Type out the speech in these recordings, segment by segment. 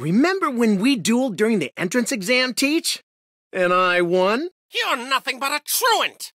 Remember when we dueled during the entrance exam, Teach? And I won? You're nothing but a truant!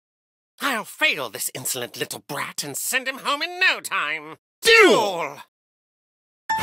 I'll fail this insolent little brat and send him home in no time. Duel!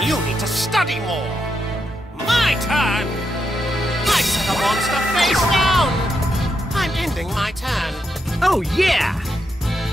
You need to study more. My turn! I set a monster face down! I'm ending my turn. Oh, yeah!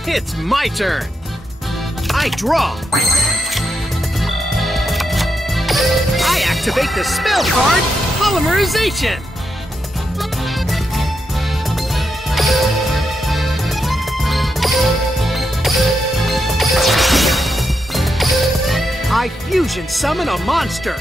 It's my turn. I draw. Activate the spell card, Polymerization. I fusion summon a monster.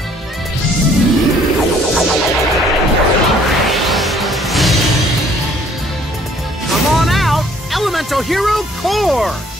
Come on out, Elemental Hero Core!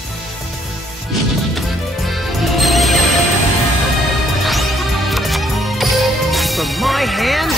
From my hand,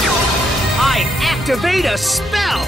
I activate a spell!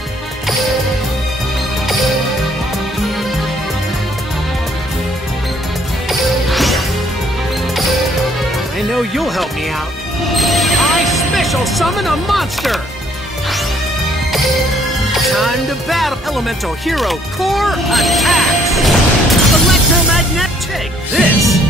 I know you'll help me out. I special summon a monster! Time to battle Elemental Hero Core attacks! Electromagnetic! This!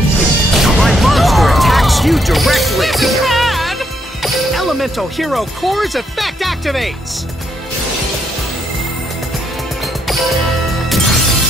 My monster attacks you directly! Elemental Hero Core's effect activates!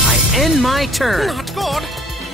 I end my turn. Not good.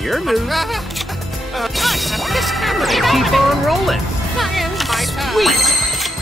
Your move. Uh, I said this happening. Keep on rolling. I end my turn. Sweet!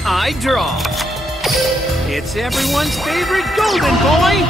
I draw. It's everyone's favorite golden boy,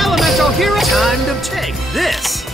Elemental Hero. Time to take this.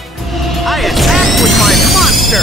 I attack with my monster.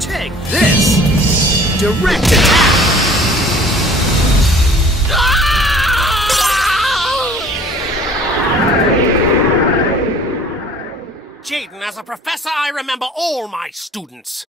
Take this. Direct attack. As a professor, I remember all my students.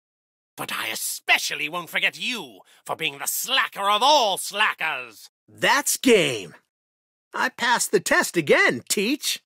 But I especially won't forget you for being the slacker of all slackers. That's game. I passed the test again, Teach.